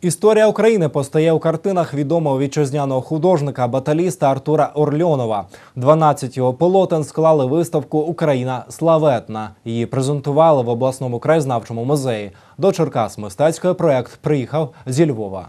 Історія України постає у картинах відомого вітчизняного художника баталіста Артура Орльонова. 12 його полотен склали виставку Україна славетна. Її презентували в обласному краєзнавчому музеї. До Черкас мистецький проект приїхав зі Львова.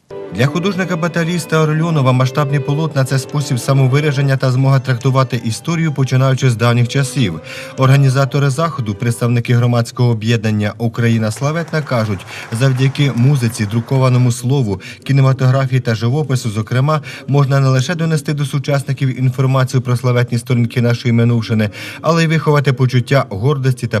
Для художника-баталіста Орльонова масштабні полотна це спосіб самовираження та змога трактувати історію, починаючи з давніх часів. Організатори заходу, представники громадського об'єднання Україна славетна кажуть, завдяки музиці, друкованому слову, кінематографії та живопису, зокрема, можна не лише донести до сучасників інформацію про славетні сторінки нашої минувшини, але й виховати почуття гордості та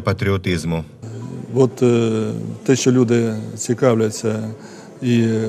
патріотизму. От е, те, що люди цікавляться і е,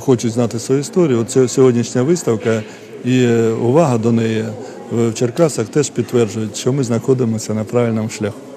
хочуть знати свою історію, от сьогоднішня виставка і е, увага до неї в Черкасах теж підтверджують, що ми знаходимося на правильному шляху.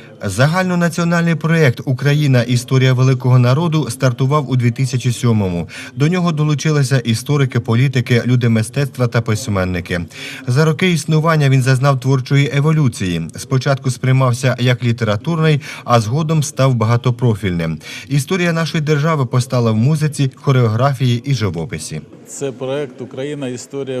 Загальнонаціональний проєкт Україна. Історія великого народу стартував у 2007-му. До нього долучилися історики, політики, люди мистецтва та письменники. За роки існування він зазнав творчої еволюції. Спочатку сприймався як літературний, а згодом став багатопрофільним. Історія нашої держави постала в музиці, хореографії і живописі. Це проект Україна історія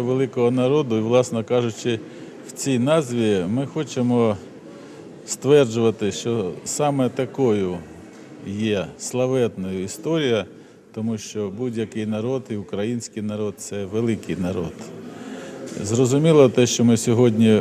великого народу. І, власно кажучи, в цій назві ми хочемо стверджувати, що саме такою є славетною історія, тому що будь-який народ, і український народ це великий народ. Зрозуміло те, що ми сьогодні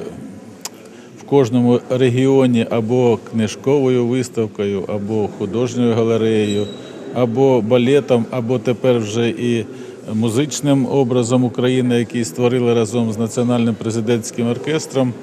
в кожному регіоні або книжковою виставкою, або художньою галереєю, або балетом, або тепер вже і музичним образом України, який створили разом з Національним президентським оркестром,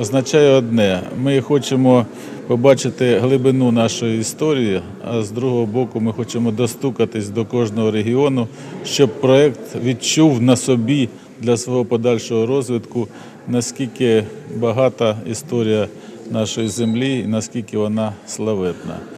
означає одне: ми хочемо побачити глибину нашої історії, а з другого боку, ми хочемо достукатись до кожного регіону, щоб проект відчув на собі для свого подальшого розвитку, наскільки багата історія нашої землі і наскільки вона славетна.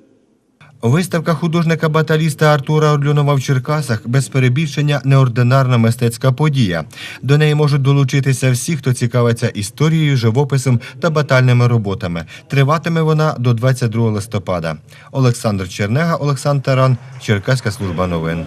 Виставка художника-баталіста Артура Орлюнова в Черкасах без перебільшення неординарна мистецька подія. До неї можуть долучитися всі, хто цікавиться історією, живописом та батальними роботами. Триватиме вона до 22 листопада. Олександр Чернега, Олександр Таран, Черкаська служба новин.